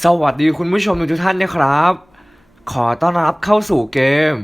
สวัสดีคุณผู้ชมทุกท่านนะครับ ขอต้อนรับเข้าสู่เกม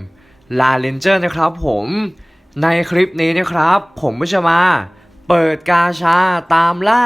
La Ranger นะครับผมในคลิปนี้นะครับ ผมก็จะมา เปิดกาชาตามล่า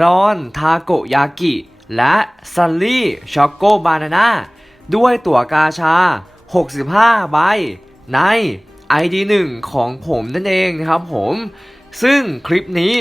ร้อน ทาโกยากิ และซันลี่ช็อกโกบานาน่าด้วยตั๋วกาชา 65 ใบ ใน ID 1ของผมนั่นเองนะครับผม ซึ่งคลิปนี้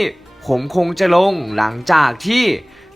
ผมคงจะลงหลังจากที่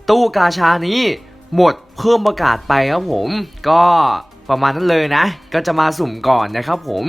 ตู้กาชานี้ หมดเพิ่มประกาศไปครับผม ก็ประมาณนั้นเลยนะ ก็จะมาสุ่มก่อนนะครับผม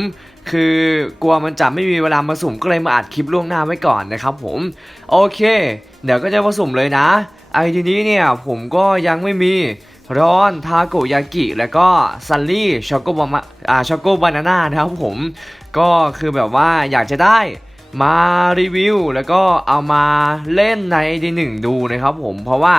คือกลัวมันจะไม่มีเวลามาสุ่มก็เลยมาอัดคลิปล่วงหน้าไว้ก่อนนะครับผมโอเค เดี๋ยวก็จะมาสุ่มเลยนะไอทีนี้เนี่ยผมก็ยังไม่มีร้อนทาโกยากิ แล้วก็ซันลี่ช็อกโกบามาอ่าช็อกโกบานาน่านะครับผม ก็คือแบบว่าอยากจะได้มารีวิว แล้วก็เอามาเล่นในดีหนึ่งดูนะครับผมเพราะว่า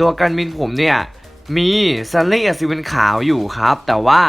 ตัวการบินผมเนี่ยมีซันลี่กับซีเวนขาวอยู่ครับ แต่ว่า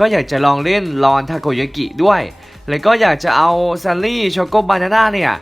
ก็อยากจะลองเล่นรอนทาโกยากิด้วย แล้วก็อยากจะเอาซันลี่ช็อกโกบานาน่าเนี่ย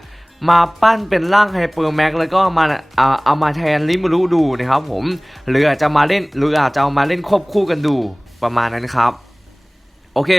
มาปั้นเป็นร่างไฮเปอร์แม็กแล้วก็มาเอาเอามาแทนลิมูรุดูนะครับผมหรืออาจจะมาเล่นหรืออาจจะเอามาเล่นควบคู่กันดูประมาณนั้นครับ โอเค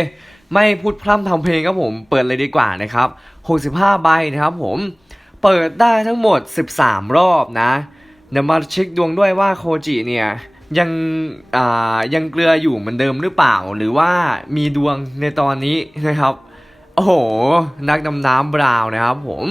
ไม่พูดพร่ำทำเพลงครับผม เปิดเลยดีกว่านะครับ 65 ใบนะครับผม เปิดได้ทั้งหมด 13 รอบนะ เดี๋ยวมาเช็คดวงด้วยว่าโคจิเนี่ยยังอ่ายังเกลืออยู่เหมือนเดิมหรือเปล่า หรือว่ามีดวงในตอนนี้นะครับ โอ้โห นักดำน้ำบราวน์นะครับผม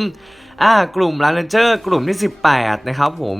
อ่ากลุ่มลาเลนเจอร์กลุ่มที่ 18 นะครับผม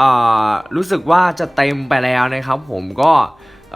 อ่ารู้สึกว่าจะเต็มไปแล้วนะครับผมก็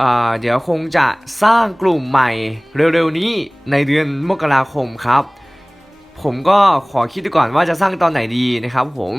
อ่าเดี๋ยวคงจะสร้างกลุ่มใหม่เร็วๆนี้ในเดือนมกราคมครับ ผมก็ขอคิดดูก่อนว่าจะสร้างตอนไหนดีนะครับผม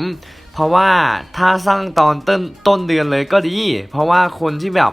เพราะว่าถ้าสร้างตอนต้นต้นเดือนเลยก็ดี เพราะว่าคนที่แบบ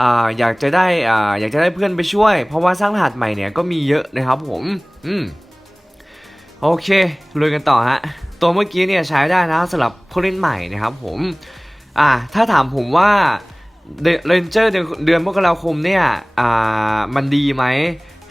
ออยากจะได้ออยากจะได้เพื่อนไปช่วย เพราะว่าสร้างรหัสใหม่เนี่ยก็มีเยอะนะครับผมอืมโอเคลุยกันต่อฮะตัวเมื่อกี้เนี่ยใช้ได้นะสำหรับผู้เล่นใหม่นะครับผมอ่าถ้าถามผมว่าเรนเจอร์เดือนมกราคมเนี่ยอ่ามันดีไหม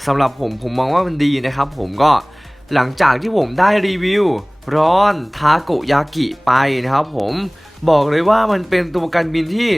สำหรับผมผมมองว่ามันดีนะครับผมก็หลังจากที่ผมได้รีวิว ร้อนทาโกยากิไปนะครับผมบอกเลยว่ามันเป็นตัวการบินที่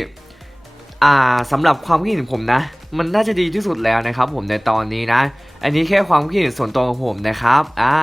อ่าสำหรับความคิดเห็นผมนะ มันน่าจะดีที่สุดแล้วนะครับ ผมในตอนนี้นะ อันนี้แค่ความคิดเห็นส่วนตัวของผมนะครับอ่า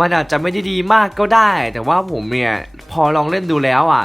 มันอาจจะไม่ได้ดีมากก็ได้ แต่ว่าผมเนี่ยพอลองเล่นดูแล้วอะ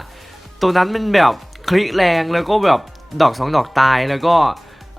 ตัวนั้นมันแบบคลิกแรงแล้วก็แบบดอกสองดอกตายแล้วก็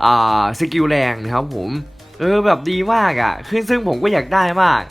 อ่าสกิลแรงนะครับผมเออแบบดีมากอะคือซึ่งผมก็อยากได้มาก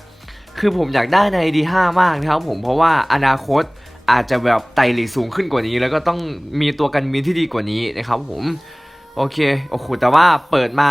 คือผมอยากได้ใน D5 มากนะครับผมเพราะว่าอนาคตอาจจะแบบไต่หลีกสูงขึ้นกว่านี้ แล้วก็ต้องมีตัวกันบินที่ดีกว่านี้นะครับผมโอเคโอ้โหแต่ว่าเปิดมา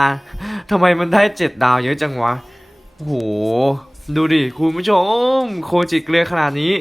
ทำไมมันได้เจ็ดดาวเยอะจังวะโอ้โหดูดิคุณผู้ชมโคจิเกลือขนาดนี้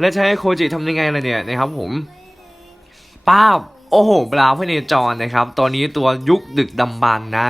แล้วจะให้โคจิทำยังไงล่ะเนี่ยนะครับผมป้าบโอ้โหบราวพเนจรนะครับ ตอนนี้ตัวยุคดึกดำบรรนะ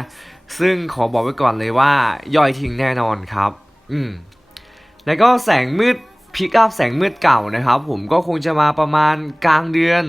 ซึ่งขอบอกไว้ก่อนเลยว่าย่อยทิ้งแน่นอนครับ อืม แล้วก็แสงมืดพิกอัพแสงมืดเก่านะครับ ผมก็คงจะมาประมาณกลางเดือน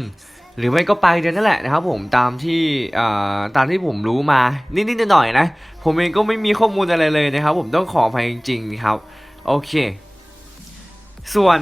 หรือไม่ก็ปลายเดือนนั่นแหละนะครับผมตามที่อ่าตามที่ผมรู้มานิดๆหน่อยๆนะ ผมเองก็ไม่มีข้อมูลอะไรเลยนะครับ ผมต้องขออภัยจริงๆครับโอเค ส่วน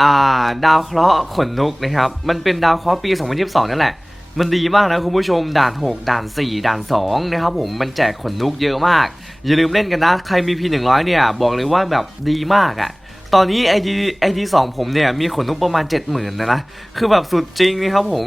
อ่าดาวเคราะห์ขนนกนะครับ มันเป็นดาวเคราะห์ปี 2022 นั่นแหละ มันดีมากนะคุณผู้ชมด่าน 6 ด่าน 4 ด่าน 2 นะครับผมมันแจกขนนกเยอะมาก อย่าลืมเล่นกันนะ ใครมี P100 เนี่ย บอกเลยว่าแบบดีมากอะ่ะตอนนี้ ID ID 2ผมเนี่ยมีขนนกประมาณ 70,000นะนะ คือแบบสุดจริงนะครับผม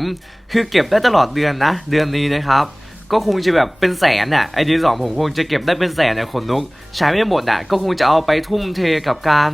คือเก็บได้ตลอดเดือนนะ เดือนนี้นะครับ ก็คงจะแบบเป็นแสนน่ะ ID 2ผมคงจะเก็บได้เป็นแสนเนี่ยขนนก ใช้ไม่หมดอะก็คงจะเอาไปทุ่มเทกับการ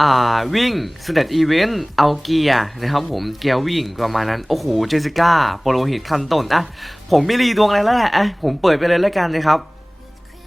อ่าวิ่งสเตตอีเวนต์เอาเกียร์นะครับผมเกียร์วิ่งประมาณนั้น โอ้โหเจสิก้าโปโลหิตคันต้นอะผมไม่รีดวงอะไรแล้วแหละอะผมเปิดไปเลยแล้วกันนะครับ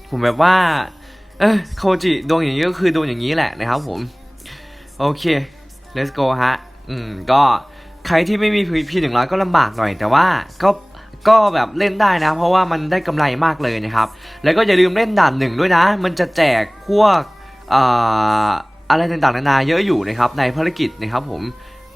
ผมแบบว่าเออโคจิดวงอย่างนี้ก็คือดวงอย่างนี้แหละนะครับผม โอเค let's go ฮะ อืม ก็ใครที่ไม่มีพีหนึ่งร้อยก็ลำบากหน่อย แต่ว่าก็ ก็แบบเล่นได้นะ เพราะว่ามันได้กำไรมากเลยนะครับ แล้วก็อย่าลืมเล่นด่านหนึ่งด้วยนะ มันจะแจกพวกออะไรต่างๆนานาเยอะอยู่นะครับในภารกิจนะครับผม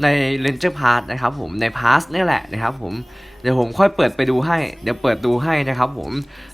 ใน Ranger Pass นะครับผมใน Pass นี่แหละนะครับผมเดี๋ยวผมค่อยเปิดไปดูให้ เดี๋ยวเปิดดูให้นะครับผม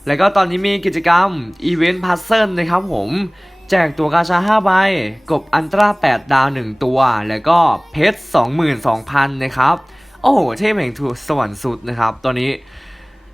แล้วก็ตอนนี้มีกิจกรรม Event Puzzle นะครับผมแจกตัวกาชา 5 ใบ กบอันตรา 8 ดาว 1 ตัว แล้วก็เพชร 22,000 นะครับ อ้โห เทพแห่งทูสวรรค์สุดนะครับ ตอนนี้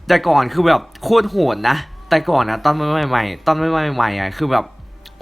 แต่ก่อนคือแบบโคตรโหดนะ แต่ก่อนนะตอนใหม่ๆตอนใหม่ๆอะคือแบบ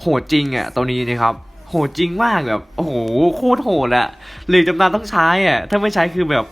โหดจริงอะตัวนี้นะครับโหดจริงมากแบบโอ้โหโคตรโหดอะหรือจำนานต้องใช้อะถ้าไม่ใช้คือแบบ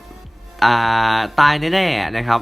อ่าตายแน่ๆนะครับ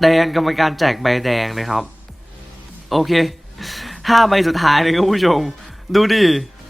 แดงกรรมการแจกใบแดงนะครับ โอเคห้าใบสุดท้ายเลยครับผู้ชม ดูดิ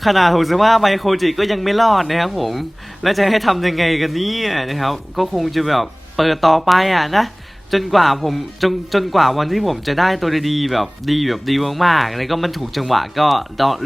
ขนาดหกสิบห้าใบโคจิก็ยังไม่รอดนะครับผม แล้วจะให้ทำยังไงกันเนี่ยนะครับ ก็คงจะแบบเปิดต่อไปอะนะจนกว่าผมจนจนกว่าวันที่ผมจะได้ตัวดีๆแบบดีแบบดีมากๆแล้วก็มันถูกจังหวะก็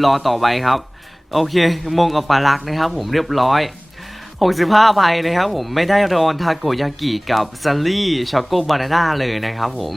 รออต่อไปครับ โอเคมงกับปลาลักนะครับผมเรียบร้อย 65ใบนะครับผมไม่ได้รอนทาโกยากิกับซัลลี่ช็อกโกบานาน่าเลยนะครับผม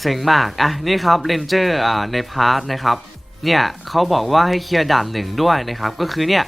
เซ็งมาก อะ นี่ครับเรนเจอร์อ่าในพาร์ทนะครับ เนี่ยเขาบอกว่าให้เคลียร์ด่านหนึ่งด้วยนะครับก็คือเนี่ย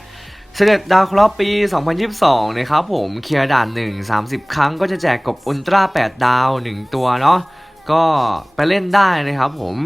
เสด็จดาวเคราะห์ปี 2022 นะครับผมเคลียร์ด่าน 1 30 ครั้งก็จะแจกกบอุลตร้า 8 ดาว 1 ตัวเนาะก็ไปเล่นได้นะครับผม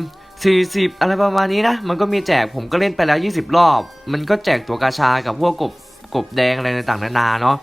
40 อะไรประมาณนี้นะ มันก็มีแจกผมก็เล่นไปแล้ว 20 รอบ มันก็แจกตัวกาชากับพวกกบกบแดงอะไรต่างๆนานาเนาะ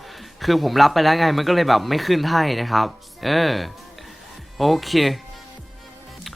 คือผมรับไปแล้วไงมันก็เลยแบบไม่ขึ้นให้นะครับ เออโอเค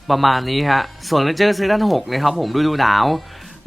ประมาณนี้ฮะ ส่วนเลนเจอร์ซีซั่น6นะครับผมฤดูหนาว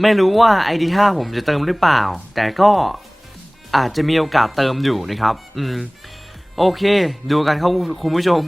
ไม่รู้ว่า ID5 ผมจะเติมหรือเปล่า แต่ก็อาจจะมีโอกาสเติมอยู่นะครับ อืม โอเค ดูกันครับคุณผู้ชม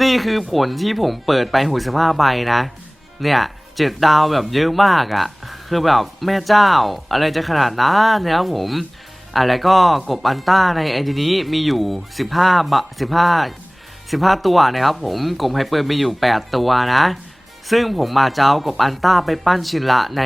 นี่คือผลที่ผมเปิดไปหูสิบห้าใบนะ เนี่ยเจ็ดดาวแบบเยอะมากอะ่ะ คือแบบแม่เจ้า อะไรจะขนาดนั้นนะครับผมอะแล้วก็กบอันต้าในไอดีนี้มีอยู่ 15บะ15 15 ตัวนะครับผมกบไฮเปอร์มีอยู่ 8 ตัวนะ ซึ่งผมมาจะเอากบอันต้าไปปั้นชินละใน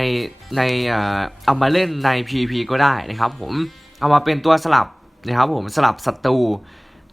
ในเอ่อเอามาเล่นใน PVP ก็ได้นะครับผมเอามาเป็นตัวสลับนะครับผมสลับศัตรู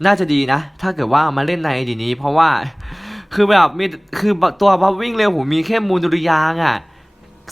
น่าจะดีนะ ถ้าเกิดว่าามาเล่นในไอดีนี้ เพราะว่าคือแบบมีคือตัวบัฟวิ่งเร็วผมมีแค่มูลดุริยางอะ่ะ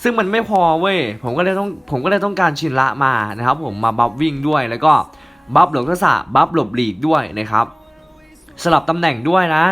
ซึ่งมันไม่พอเว้ยผมก็เลยต้องผมก็เลยต้องการชินละมานะครับ ผมมาบัฟวิ่งด้วยแล้วก็บัฟหลบทักษะบัฟหลบหลีกด้วยนะครับสลับตำแหน่งด้วยนะ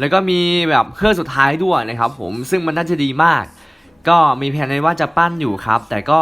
แล้วก็มีแบบเครื่องสุดท้ายด้วยนะครับผมซึ่งมันน่าจะดีมาก ก็มีแผนในว่าจะปั้นอยู่ครับ แต่ก็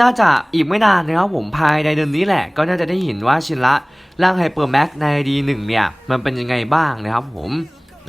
น่าจะอีกไม่นานนะครับผมภายในเดือนนี้แหละ ก็น่าจะได้เห็นว่าชินละร่างไฮเปอร์แม็กในดีหนึ่งเนี่ย มันเป็นยังไงบ้างนะครับผม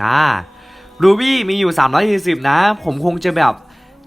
อ่ารูบี้มีอยู่ 340 นะ ผมคงจะแบบ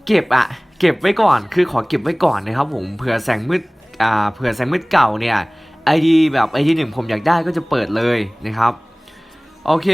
เก็บอะเก็บไว้ก่อนคือขอเก็บไว้ก่อนนะครับผมเผื่อแสงมืดอ่าเผื่อแสงมืดเก่าเนี่ยไอดีแบบไอดีหนึ่งผมอยากได้ก็จะเปิดเลยนะครับ โอเค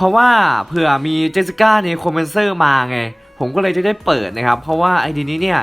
เพราะว่าเผื่อมีเจสสิก้าในคอมเมนเซอร์มาไง ผมก็เลยจะได้เปิดนะครับ เพราะว่าไอดีนี้เนี่ย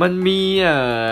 มันมีเอ่อ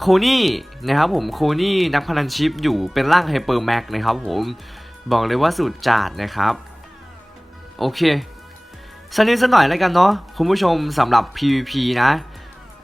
โคนี่นะครับผมโคนี่นักพนันชิปอยู่เป็นร่างไฮเปอร์แม็กนะครับผมบอกเลยว่าสุดจัดนะครับ โอเคสักนิดสักหน่อยแล้วกันเนาะคุณผู้ชมสำหรับ PVP นะ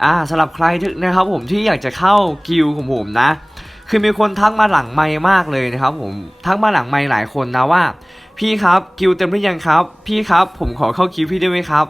อ่าสำหรับใครที่นะครับผมที่อยากจะเข้ากิลของผมนะ คือมีคนทักมาหลังไมค์มากเลยนะครับผมทักมาหลังไมค์หลายคนนะว่า พี่ครับกิลเต็มหรือยังครับ พี่ครับผมขอเข้าคิวพี่ได้ไหมครับ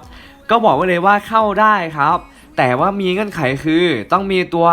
ก็บอกไว้เลยว่าเข้าได้ครับ แต่ว่ามีเงื่อนไขคือต้องมีตัว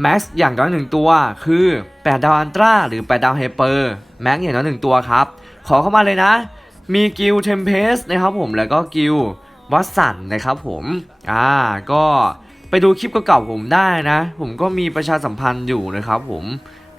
แม็กซ์อย่างน้อยหนึ่งตัว คือ8ดาวอันตราหรือ8ดาวไฮเปอร์แม็กซ์อย่างน้อยหนึ่งตัวครับ ขอเข้ามาเลยนะ มีกิลเทมเพสนะครับผมแล้วก็กิลวัตสันนะครับผมอ่าก็ไปดูคลิปเก่าๆผมได้นะ ผมก็มีประชาสัมพันธ์อยู่นะครับผม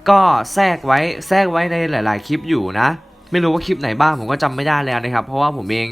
ก็แทรกไว้แทรกไว้ในหลาย ๆ คลิปอยู่นะ ไม่รู้ว่าคลิปไหนบ้างผมก็จำไม่ได้แล้วนะครับ เพราะว่าผมเอง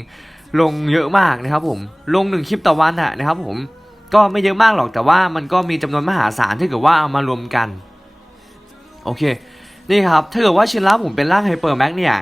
ลงเยอะมากนะครับผมลงหนึ่งคลิปต่อวันอะนะครับผมก็ไม่เยอะมากหรอกแต่ว่ามันก็มีจำนวนมหาศาลถ้าเกิดว่าเอามารวมกันโอเคนี่ครับถ้าเกิดว่าชินล่าผมเป็นร่างไฮเปอร์แม็กเนี่ย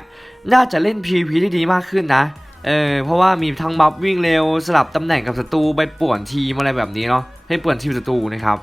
น่าจะเล่น PVP ได้ดีมากขึ้นนะเออเพราะว่ามีทั้งบัฟวิ่งเร็วสลับตำแหน่งกับศัตรูไปป่วนทีมอะไรแบบนี้เนาะให้ป่วนทีมศัตรูนะครับ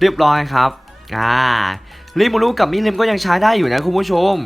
เรียบร้อยครับอ่าริมูรุกับมิเลมก็ยังใช้ได้อยู่นะคุณผู้ชม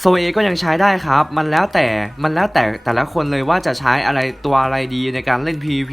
โซเอก็ยังใช้ได้ครับ มันแล้วแต่ มันแล้วแต่แต่ละคนเลยว่าจะใช้อะไรตัวอะไรดีในการเล่น PVP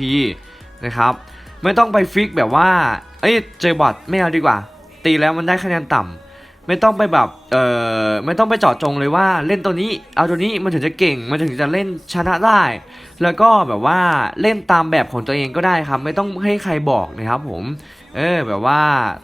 นะครับ ไม่ต้องไปฟิกแบบว่า เอ้ยเจอบอทไม่เอาดีกว่า ตีแล้วมันได้คะแนนต่ำไม่ต้องไปแบบ เอ่อ ไม่ต้องไปเจาะจงเลยว่าเล่นตัวนี้ เอาตัวนี้มันถึงจะเก่ง มันถึงจะเล่นชนะได้ แล้วก็แบบว่าเล่นตามแบบของตัวเองก็ได้ครับ ไม่ต้องให้ใครบอกนะครับผม เออ แบบว่า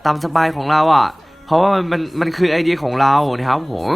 ตามสบายของเราอะ เพราะว่ามันมันมันคือไอเดียของเรานะครับผม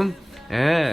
เออ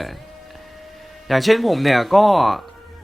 อย่างเช่นผมเนี่ยก็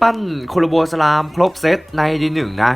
ปั้นโคโลโบสลามครบเซตในดีหนึ่งนะ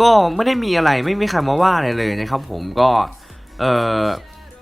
ก็ไม่ได้มีอะไรไม่มีใครมาว่าอะไรเลยนะครับผมก็เออ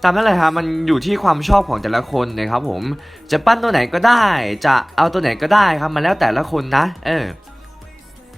ตามนั้นเลยครับมันอยู่ที่ความชอบของแต่ละคนนะครับผมจะปั้นตัวไหนก็ได้ จะเอาตัวไหนก็ได้ครับมันแล้วแต่ละคนนะเออ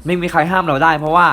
ไม่มีใครห้ามเราได้ เพราะว่า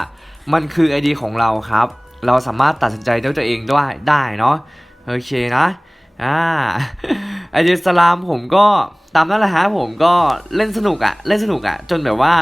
มันคือไอเดียของเราครับ เราสามารถตัดสินใจด้วยตัวเองด้วยได้เนาะโอเคนะอ่า ไอเดียสลามผมก็ตามนั้นแหละฮะผมก็เล่นสนุกอะเล่นสนุกอะจนแบบว่า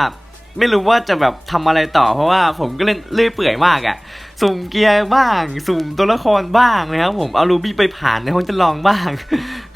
ไม่รู้ว่าจะแบบทำอะไรต่อ เพราะว่าผมก็เล่นเลื่อยเปื่อยมากอะสุ่มเกียร์บ้าง สุ่มตัวละครบ้างนะครับผมเอารูบี้ไปผ่านในห้องจะลองบ้าง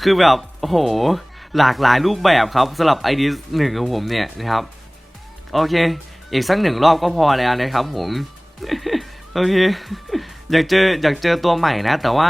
คือแบบโหหลากหลายรูปแบบครับสำหรับไอเดีหนึ่งของผมเนี่ยนะครับโอเค อีกสักหนึ่งรอบก็พอแล้วนะครับผม โอเค อยากเจออยากเจอตัวใหม่นะ แต่ว่า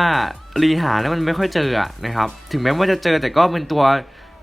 รีหาแล้วมันไม่ค่อยเจอนะครับ ถึงแม้ว่าจะเจอแต่ก็เป็นตัว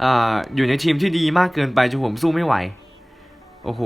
ออยู่ในทีมที่ดีมากเกินไปจนผมสู้ไม่ไหว โอ้โห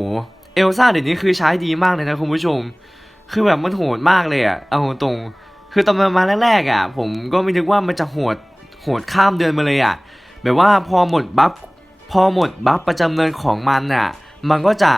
เอลซ่าเดี๋ยวนี้คือใช้ดีมากเลยนะคุณผู้ชม คือแบบมันโหดมากเลยอะเอาตรง คือตอนมันมาแรกๆอะผมก็ไม่นึกว่ามันจะโหดโหดข้ามเดือนมาเลยอะแบบว่าพอหมดบัฟพอหมดบัฟประจำเดือนของมันอะมันก็จะ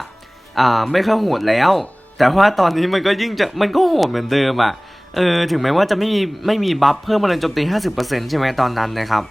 อ่าไม่ค่อยโหดแล้ว แต่ว่าตอนนี้มันก็ยิ่งจะมันก็โหดเหมือนเดิมอะเออถึงแม้ว่าจะไม่มีไม่มีบัฟเพิ่มมาเลยโจมตี 50%ใช่ไหมตอนนั้นนะครับ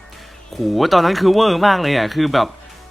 โหตอนนั้นคือเวอร์มากเลยอะคือแบบ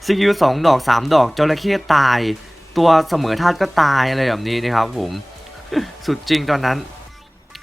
สกิลสองดอก 3 ดอกจระเข้ตาย ตัวเสมอธาตุก็ตายอะไรแบบนี้นะครับผมสุดจริงตอนนั้น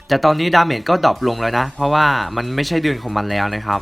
แต่ตอนนี้ดาเมจก็ดรอปลงแล้วนะ เพราะว่ามันไม่ใช่เดือนของมันแล้วนะครับ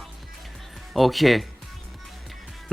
โอเค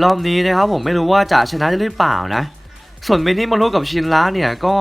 รอบนี้นะครับผมไม่รู้ว่าจะชนะได้หรือเปล่านะ ส่วนเบนนี่มารุกับชินละเนี่ยก็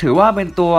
ถือว่าเป็นตัว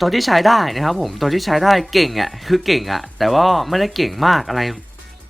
ตัวที่ใช้ได้นะครับผมตัวที่ใช้ได้เก่งอะคือเก่งอะ แต่ว่าไม่ได้เก่งมากอะไร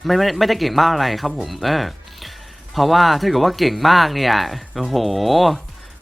ไม่ไม่ไม่ได้เก่งมากอะไรครับผมเออเพราะว่าถ้าเกิดว่าเก่งมากเนี่ยโอ้โห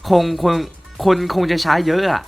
คงคงคนคงจะใช้เยอะอะ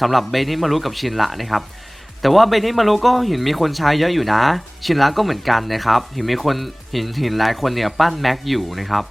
สำหรับเบนนี่มารุกับชินละนะครับ แต่ว่าเบนนี่มารุก็เห็นมีคนใช้เยอะอยู่นะ ชินละก็เหมือนกันนะครับเห็นมีคนเห็นเห็นหลายคนเนี่ยปั้นแม็กอยู่นะครับ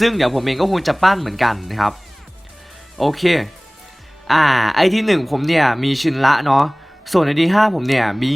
ซึ่งเดี๋ยวผมเองก็คงจะปั้นเหมือนกันนะครับโอเค อ่า ไอที่หนึ่งผมเนี่ยมีชินละเนาะ ส่วนไอที่ห้าผมเนี่ยมี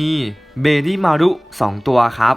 เบดี้มารุสองตัวครับ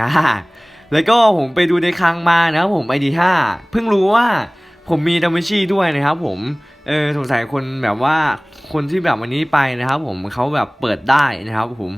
นะแล้วก็ผมไปดูในคลังมานะครับผมไอดีห้าเพิ่งรู้ว่าผมมีดามิชีด้วยนะครับผม เออสงสัยคนแบบว่าคนที่แบบวันนี้ไปนะครับผมเขาแบบเปิดได้นะครับผม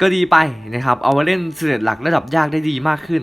ก็ดีไปนะครับ เอามาเล่นเสด็จหลักระดับยากได้ดีมากขึ้น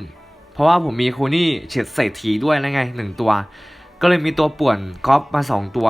เพราะว่าผมมีโคนี่เฉดเศรษฐีด้วยแล้วไงหนึ่งตัว ก็เลยมีตัวป่วนก๊อปมา2ตัว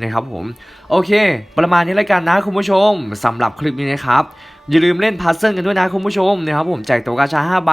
นะครับผม โอเค ประมาณนี้แล้วกันนะคุณผู้ชมสำหรับคลิปนี้นะครับ อย่าลืมเล่นพัซเซิลกันด้วยนะคุณผู้ชมนะครับผมแจกตัวกาชา5ใบ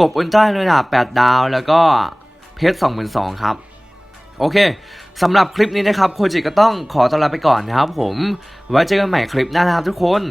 กบอุลตร้าระดับ8ดาว แล้วก็เพชร22,000ครับโอเคสำหรับคลิปนี้นะครับโคจิก็ต้องขอตัวลาไปก่อนนะครับผม ไว้เจอกันใหม่คลิปหน้านะครับทุกคน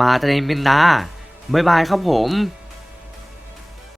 มาตะเลมินนา บ๊ายบายครับผม